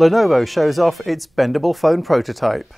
Lenovo shows off its bendable phone prototype.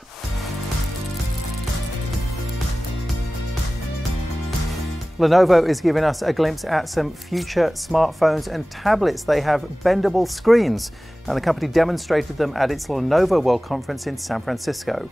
Lenovo is giving us a glimpse at some future smartphones and tablets. They have bendable screens, and the company demonstrated them at its Lenovo World Conference in San Francisco.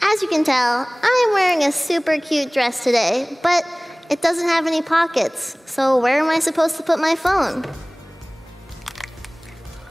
As you can tell, I'm wearing a super cute dress today, but it doesn't have any pockets. So where am I supposed to put my phone?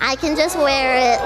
I can just wear it.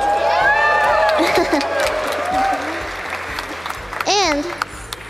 and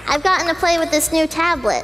I've gotten to play with this new tablet.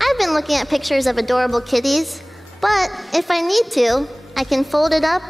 I've been looking at pictures of adorable kitties, but if I need to, I can fold it up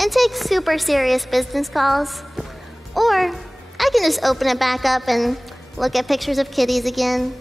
and take super serious business calls. Or I can just open it back up and look at pictures of kitties again.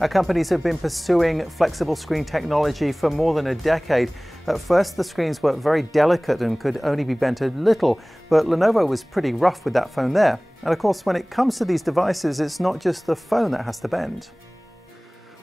Our companies have been pursuing flexible screen technology for more than a decade. At first, the screens were very delicate and could only be bent a little, but Lenovo was pretty rough with that phone there. And of course, when it comes to these devices, it's not just the phone that has to bend.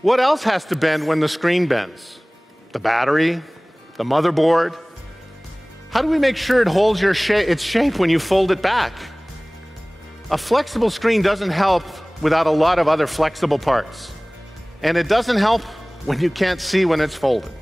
What else has to bend when the screen bends? The battery, the motherboard. How do we make sure it holds its shape when you fold it back? A flexible screen doesn't help without a lot of other flexible parts. And it doesn't help when you can't see when it's folded.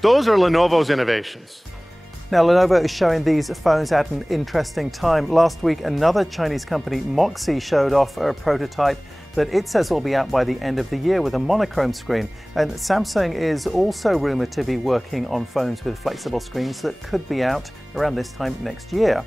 Those are Lenovo's innovations. Now, Lenovo is showing these phones at an interesting time. Last week, another Chinese company, Moxi, showed off a prototype that it says will be out by the end of the year with a monochrome screen. And Samsung is also rumored to be working on phones with flexible screens that could be out around this time next year.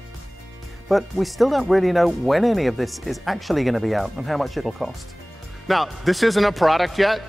But we still don't really know when any of this is actually going to be out and how much it'll cost. Now, this isn't a product yet,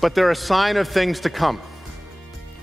but they're a sign of things to come.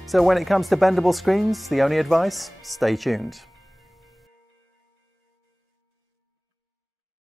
So when it comes to bendable screens, the only advice, stay tuned.